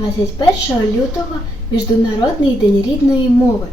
21 лютого Міжнародний день рідної мови.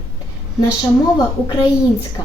Наша мова українська.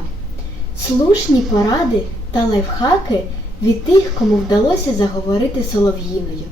Слушні поради та лайфхаки від тих, кому вдалося заговорити солов'їною.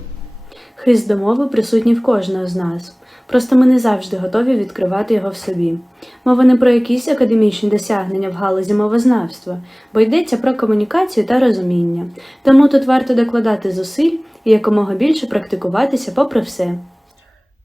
Хист до мови присутній в кожного з нас. Просто ми не завжди готові відкривати його в собі. Мова не про якісь академічні досягнення в галузі мовознавства, бо йдеться про комунікацію та розуміння. Тому тут варто докладати зусиль і якомога більше практикуватися попри все.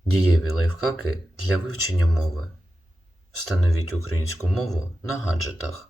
Дієві лайфхаки для вивчення мови. Встановіть українську мову на гаджетах.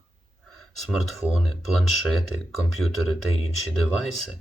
Смартфони, планшети, комп'ютери та інші девайси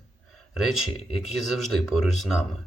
речі, які завжди поруч з нами.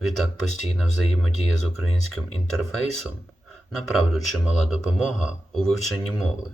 Відтак постійна взаємодія з українським інтерфейсом направду чимала допомога у вивченні мови.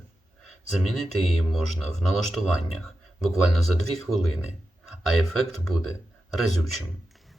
Замінити її можна в налаштуваннях буквально за 2 хвилини, а ефект буде разючим.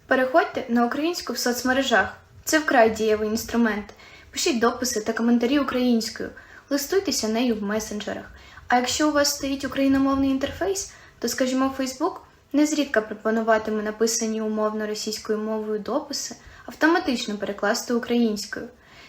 Переходьте на українську в соцмережах. Це вкрай дієвий інструмент. Пишіть дописи та коментарі українською, листуйтеся нею в месенджерах. А якщо у вас стоїть україномовний інтерфейс, то, скажімо, Facebook незрідка пропонуватиме написані умовно російською мовою дописи автоматично перекласти українською.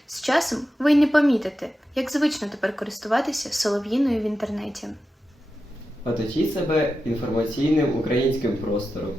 З часом ви й не помітите, як звично тепер користуватися солов'їною в інтернеті. Оточіть себе інформаційним українським простором.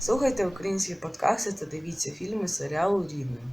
Слухайте українські подкасти та дивіться фільми серіалу рідною.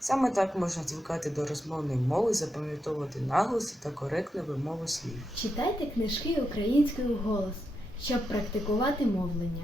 Саме так можна звикати до розмовної мови, запам'ятовувати наголоси та коректну вимову слів. Читайте книжки українською вголос, щоб практикувати мовлення.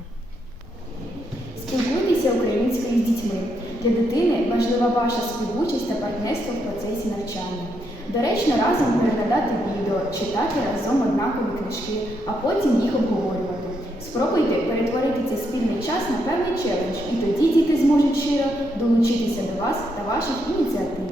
Спілкуйтеся українською з дітьми. Для дитини важлива ваша співучасть та партнерство в процесі навчання. Доречно разом переглядати відео, читати разом однакові книжки, а потім їх обговорювати. Спробуйте перетворити цей спільний час на певний челендж, і тоді діти зможуть щиро долучитися до вас та ваших ініціатив.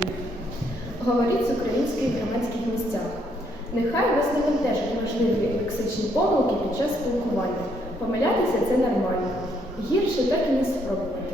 Говоріть з українською в громадських місцях. Нехай вас не бентежать важливі лексичні помилки під час спілкування. Помилятися це нормально. Гірше так і не спробувати.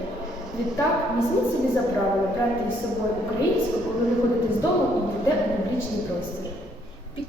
Відтак, візьміть собі за правило брати із собою українську, коли виходите з дому і йдете у публічний простір.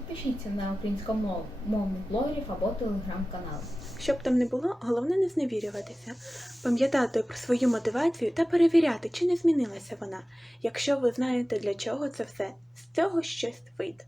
Підпишіться на українськомовних блогерів або телеграм-канал. Щоб там не було, головне не зневірюватися, пам'ятати про свою мотивацію та перевіряти, чи не змінилася вона. Якщо ви знаєте для чого це все, з цього щось вийде.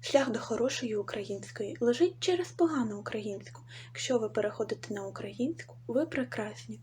Шлях до хорошої української лежить через погану українську. Якщо ви переходите на українську, ви прекрасні.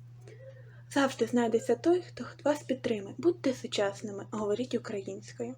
Завжди знайдеться той, хто вас підтримає. Будьте сучасними, говоріть українською.